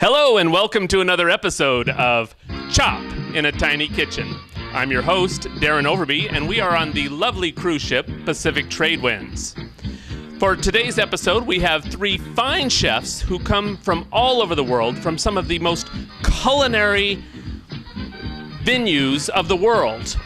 Hello, and welcome to another episode of Chop in a Tiny Kitchen. I'm your host, Darren Overby, and we are on the lovely cruise ship Pacific Tradewinds. For today's episode, we have three fine chefs who come from all over the world from some of the most culinary venues of the world.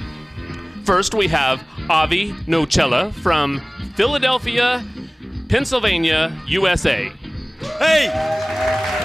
First, we have Avi Nocella from Philadelphia, Pennsylvania, USA. Hey!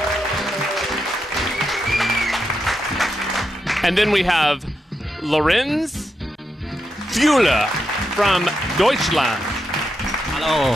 And then we have Lorenz Fuhler from Deutschland. Hello.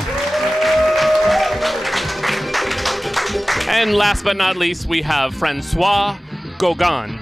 And last but not least, we have Francois Gauguin.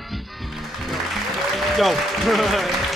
Go.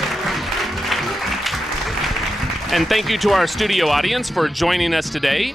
And thank you to our studio audience for joining us today.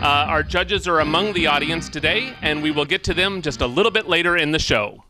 Uh, our judges are among the audience today, and we will get to them just a little bit later in the show.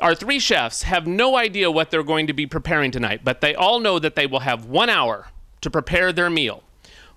Our three chefs have no idea what they're going to be preparing tonight, but they all know that they will have one hour to prepare their meal.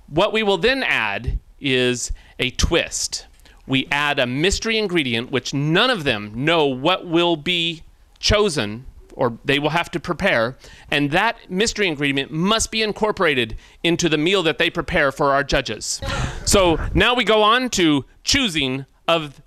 What we will then add is a twist. We add a mystery ingredient which none of them know what will be chosen or they will have to prepare, and that mystery ingredient must be incorporated into the meal that they prepare for our judges. So now we go on to choosing of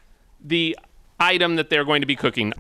the item that they're going to be cooking.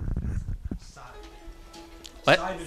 What?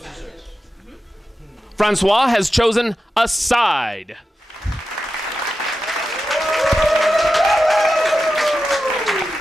Francois has chosen a side.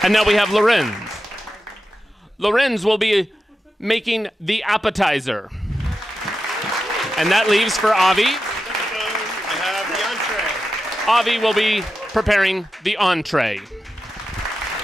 And now we have Lorenz. Lorenz will be making the appetizer. And that leaves for Avi. I have the entree. Avi will be preparing the entree.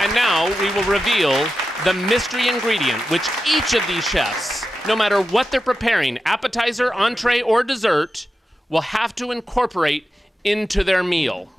And now we will reveal the mystery ingredient which each of these chefs, no matter what they're preparing, appetizer, entree, or dessert, will have to incorporate into their meal.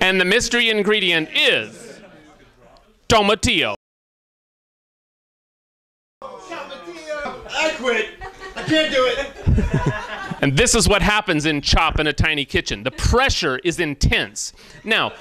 And the mystery ingredient is tomatillo. I quit. I can't do it. And this is what happens in Chop in a Tiny Kitchen. The pressure is intense. Now,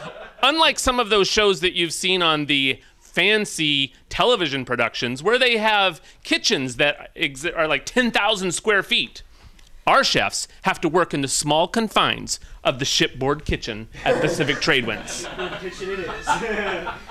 unlike some of those shows that you've seen on the fancy television productions where they have kitchens that exi- are like 10,000 square feet, our chefs have to work in the small confines of the shipboard kitchen at the Pacific Tradewinds.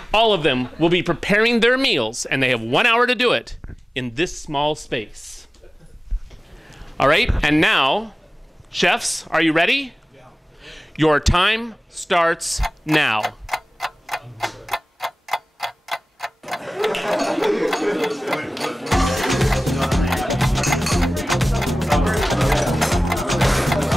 All of them will be preparing their meals, and they have one hour to do it in this small space. All right, and now, chefs, are you ready? Your time starts now.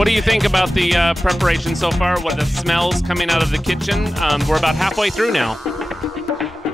What do you think about the uh, preparation so far? What the smells coming out of the kitchen? Um, we're about halfway through now.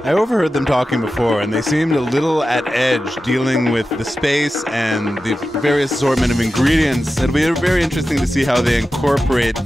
I overheard them talking before, and they seemed a little at edge dealing with the space and the various assortment of ingredients. It'll be very interesting to see how they incorporate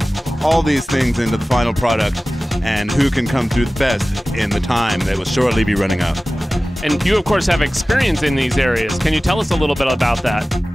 all these things into the final product and who can come through the best in the time that will shortly be running out. And you, of course, have experience in these areas. Can you tell us a little bit about that?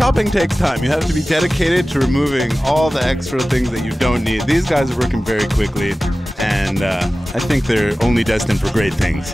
Chopping takes time. You have to be dedicated to removing all the extra things that you don't need. These guys are working very quickly, and uh, I think they're only destined for great things.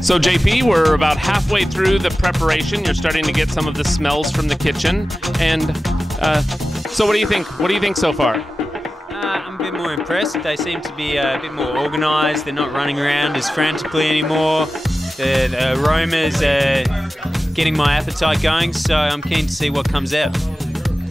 So, JP, we're about halfway through the preparation. You're starting to get some of the smells from the kitchen. And uh, so, what do you think? What do you think so far? Uh, I'm a bit more impressed. They seem to be uh, a bit more organised. They're not running around as frantically anymore. The, the aromas are getting my appetite going, so I'm keen to see what comes out.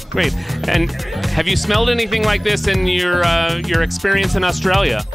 Great. And have you smelled anything like this in your uh, your experience in Australia?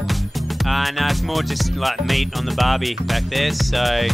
Uh, no, it's more just like meat on the barbie back there, so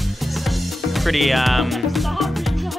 pretty um,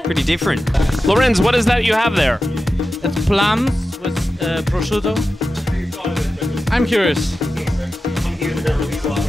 pretty different. Lorenz, what is that you have there? It's plums with uh, prosciutto. I'm curious.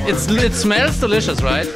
It's it smells delicious, right?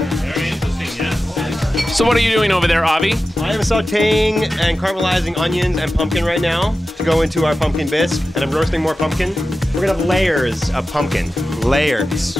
Very interesting, yeah. So what are you doing over there, Avi? I am sauteing and caramelizing onions and pumpkin right now to go into our pumpkin bisque, and I'm roasting more pumpkin. We're gonna have layers of pumpkin. Layers.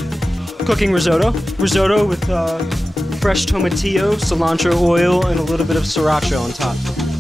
cooking risotto. Risotto with uh, fresh tomatillo, cilantro oil, and a little bit of sriracha on top.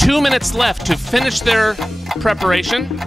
Two minutes left to finish their preparation.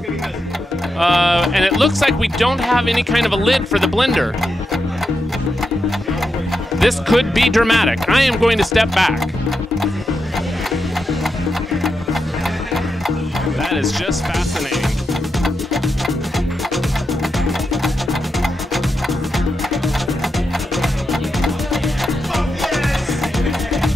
Uh, and it looks like we don't have any kind of a lid for the blender. This could be dramatic. I am going to step back. That is just fascinating.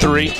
Three.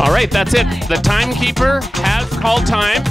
All right, that's it. The timekeeper has called time,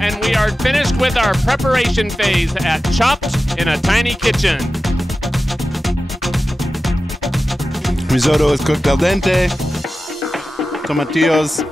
and we are finished with our preparation phase at Chopped in a Tiny Kitchen. Risotto is cooked al dente. Tomatillos.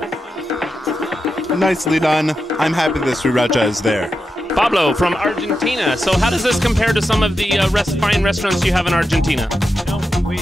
Nicely done. I'm happy the sriracha is there. Pablo from Argentina. So, how does this compare to some of the uh, rest- fine restaurants you have in Argentina? No, we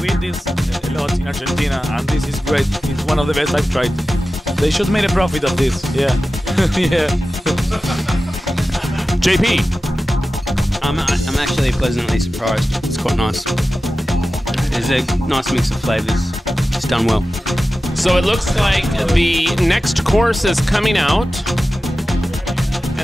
we eat this a lot in Argentina, and this is great. It's one of the best I've tried. They should make a profit of this. Yeah, yeah. JP. I'm, I'm actually pleasantly surprised. It's quite nice. There's a nice mix of flavours. It's done well. So, it looks like the next course is coming out.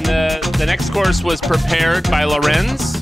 And the, the next course was prepared by Lorenz.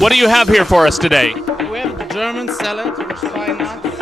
What do you have here for us today? We have German salad with fine nuts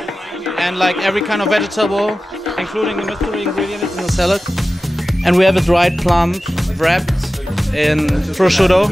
and like every kind of vegetable, including the mystery ingredients in the salad. And we have a dried plum wrapped in prosciutto,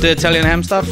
the Italian ham stuff.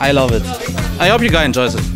I love it. I hope you guys enjoy it.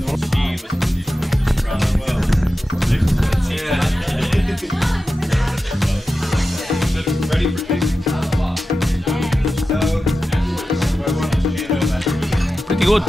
Pretty good.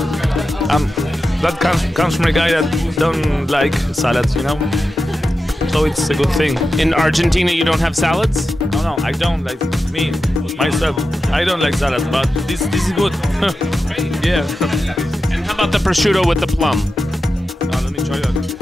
Um, that comes comes from a guy that don't like salads, you know. So it's a good thing. In Argentina, you don't have salads? No, no, I don't like me myself. I don't like salads, but this this is good. yeah. And how about the prosciutto with the plum? Now, let me try that.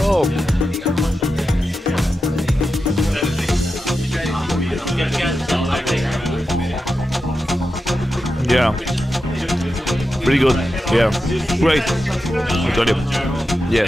Oh. Yeah. Pretty good. Yeah. Great. I told you. Yeah.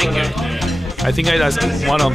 I think I'd ask one of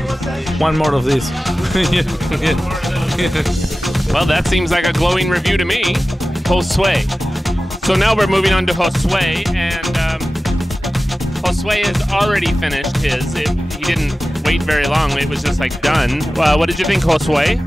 one more of this. Well, that seems like a glowing review to me. Josue. So now we're moving on to Josue, and um, Josue has already finished his. It, he didn't wait very long. It was just like done. Uh, what did you think, Josue?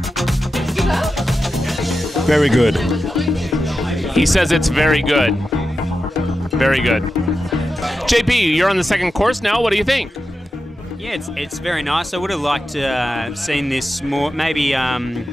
Very good. He says it's very good. Very good. JP, you're on the second course now. What do you think? Yeah, it's, it's very nice. I would have liked to uh, seen this more, maybe um,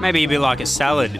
maybe a bit like a salad.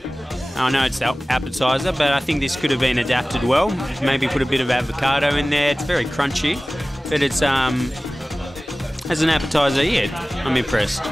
I know it's an appetizer, but I think this could have been adapted well. Maybe put a bit of avocado in there. It's very crunchy, but it's um, as an appetizer, yeah, I'm impressed.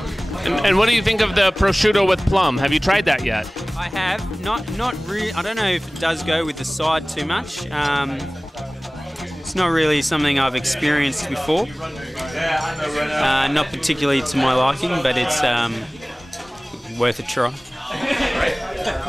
And, and what do you think of the prosciutto with plum? Have you tried that yet? I have not not really. I don't know if it does go with the side too much. Um, it's not really something I've experienced before. Uh, not particularly to my liking, but it's um, worth a try.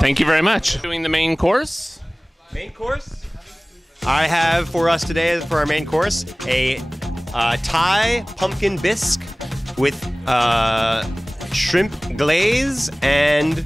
Thank you very much. Doing the main course. Main course? I have for us today, for our main course, a uh, Thai pumpkin bisque with uh, shrimp glaze and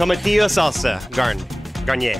tomatillo salsa garn, garnier.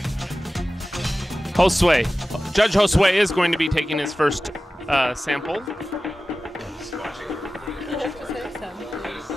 Josue. Judge Josue is going to be taking his first uh, sample.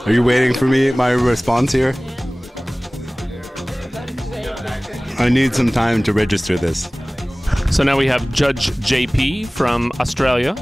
Are you waiting for me, my response here? I need some time to register this. So now we have Judge JP from Australia.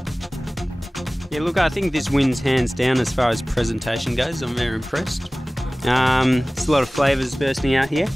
Yeah, look, I think this wins hands down as far as presentation goes. I'm very impressed. Um, there's a lot of flavours bursting out here.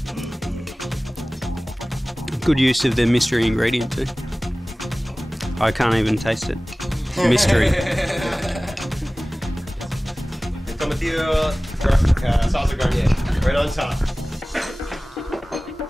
Good use of the mystery ingredient too. I can't even taste it. Mystery. Tomatillo, uh, salsa garnier, right on top.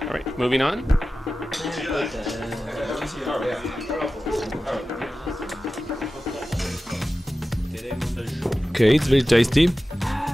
All right, moving on. Okay, it's very tasty,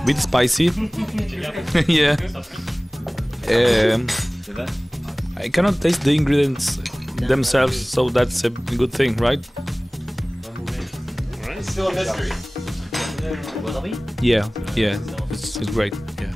bit spicy. yeah. Um, I cannot taste the ingredients themselves, so that's a good thing, right? Still a mystery. Yeah, yeah, it's, it's great. Yeah.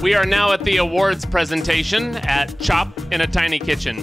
We are now at the awards presentation at Chop in a Tiny Kitchen.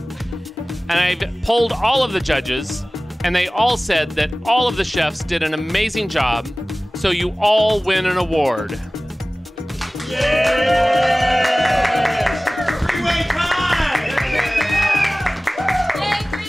And I've polled all of the judges, and they all said that all of the chefs did an amazing job, so you all win an award.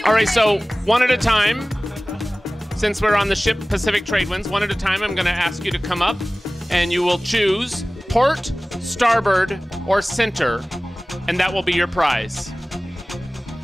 All right, so one at a time, since we're on the ship Pacific Tradewinds, one at a time, I'm going to ask you to come up and you will choose port, starboard, or center, and that will be your prize.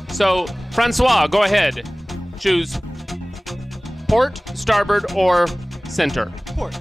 So, Francois, go ahead. Choose port, starboard, or center. Port.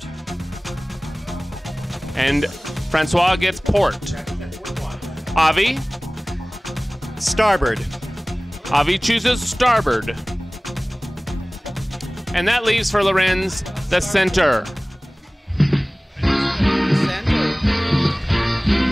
And Francois gets port. Avi, Starboard. Avi chooses starboard. And that leaves for Lorenz the center.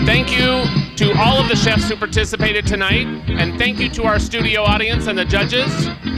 Thank you to all of the chefs who participated tonight, and thank you to our studio audience and the judges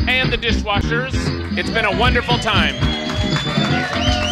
and the dishwashers. It's been a wonderful time.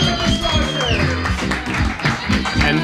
And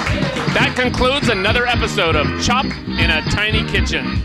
that concludes another episode of Chop in a Tiny Kitchen.